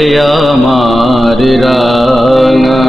হৃদয় আমার রাঙা।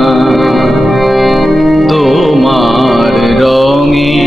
তোমার রঙে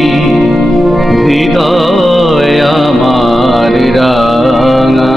হৃদয় আমার রাঙা।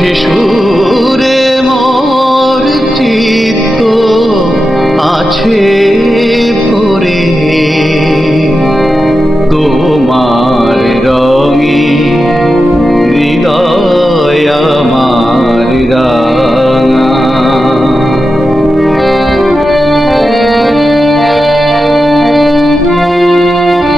মর মোর চিত্ত আছে।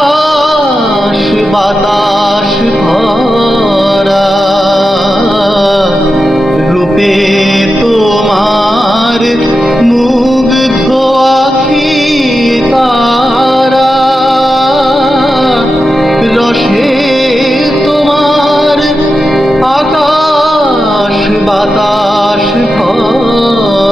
আকাশ বাতাস ভরা। রূপে তোমার মুগ্ধ আখি তারা। রসে তোমার আকাশ বাতাস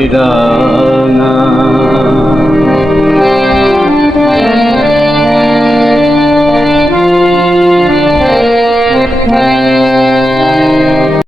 রঙে হৃদয় আমার রাঙা